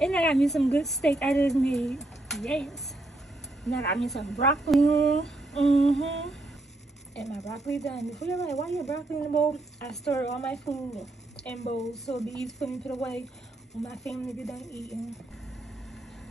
And I got me some good steak I just made. Yes. And I got me some broccoli Mm-hmm. And my broccoli done. Before you're like, why your broccoli in the bowl? I store all my food in bowls so it'll be easy for me to put away when my family get done eating.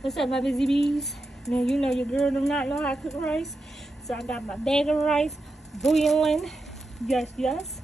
What's up, my busy bees? Now you know your girl do not know how to cook rice. So I got my bag of rice boiling. Yes, yes.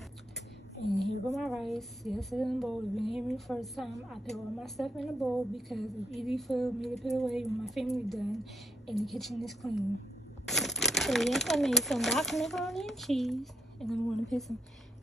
And here go my rice. Yes, it's in the bowl. If you hear me first time, I put all my stuff in the bowl because it's easy for me to put away when my family done and the kitchen is clean. So yes, I made some macaroni and cheese. And I'm going to put some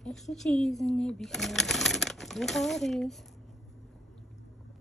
extra cheese in there because that's all it is.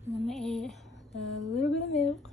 And I'm going to add a little bit of milk.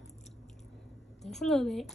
Just a little bit.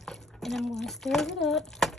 And I'm going to stir it up.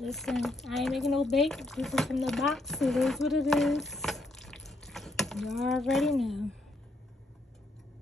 Listen, I ain't making no bake. This is from the box. It is what it is. You already know.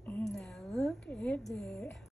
Now look at that.